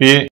Bir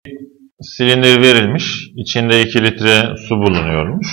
silindir verilmiş. İçinde 2 litre su bulunuyormuş.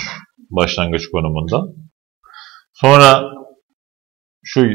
Başlangıç konumunda. Sonra şu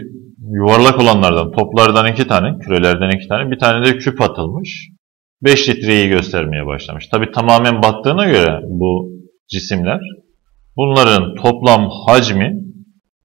yuvarlak olanlardan, toplardan iki tane, kürelerden iki tane, bir tane de küp atılmış. 5 litreyi göstermeye başlamış. Tabi tamamen battığına göre bu cisimler, bunların toplam hacmi,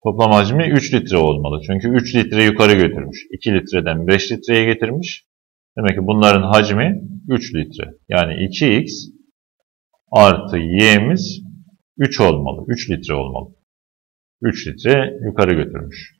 toplam hacmi 3 litre olmalı. Çünkü 3 litre yukarı götürmüş. 2 litreden 5 litreye getirmiş. Demek ki bunların hacmi 3 litre. Yani 2x artı y'miz 3 olmalı. 3 litre olmalı. 3 litre yukarı götürmüş.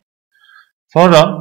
Sonra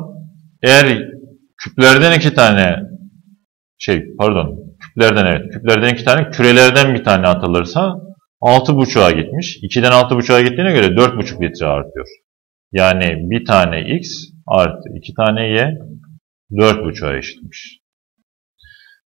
eğer küplerden iki tane şey pardon küplerden evet küplerden iki tane kürelerden bir tane atılırsa 6.5'a gitmiş. 2'den 6.5'a gittiğine göre 4.5 litre artıyor. Yani bir tane x artı iki tane y 4.5'a eşitmiş.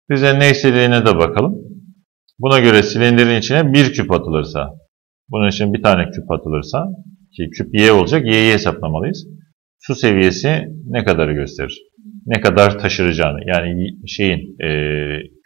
Bize ne istediğine de bakalım. Buna göre silindirin içine bir küp atılırsa, bunun için bir tane küp atılırsa, ki küp y olacak, y'yi hesaplamalıyız. Su seviyesi ne kadarı gösterir? Ne kadar taşıracağını, yani şeyin, e,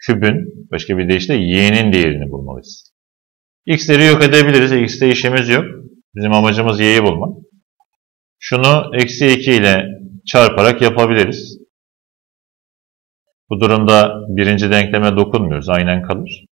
kübün, başka bir deyişle y'nin değerini bulmalıyız. x'leri yok edebiliriz, x'te işimiz yok. Bizim amacımız y'yi bulmak. Şunu eksi 2 ile çarparak yapabiliriz. Bu durumda birinci denkleme dokunmuyoruz. Aynen kalır.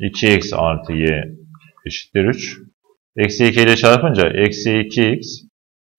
2x artı y eşittir 3. Eksi 2 ile çarpınca eksi 2x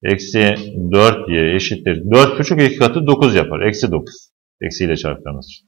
eksi 4y eşittir. 4,5 2 katı 9 yapar. Eksi 9. Eksi ile çarptığımız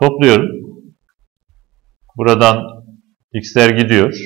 Topluyorum. Buradan x'ler gidiyor.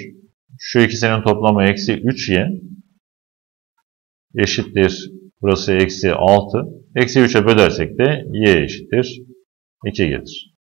Şu ikisinin toplamı eksi 3y eşittir. Burası eksi 6. Eksi 3'e bölersek de y eşittir. 2 gelir.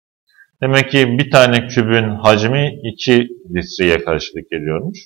Demek ki bir tane kübün hacmi 2 litreye karşılık geliyormuş.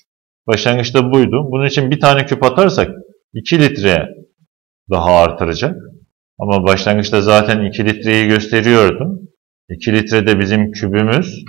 Başlangıçta buydu. Bunun için bir tane küp atarsak 2 litre daha artıracak. Ama başlangıçta zaten 2 litreyi gösteriyordu. 2 litrede bizim kübümüz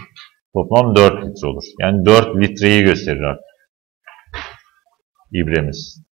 toplam 4 litre olur. Yani 4 litreyi gösterir artık. İbremiz.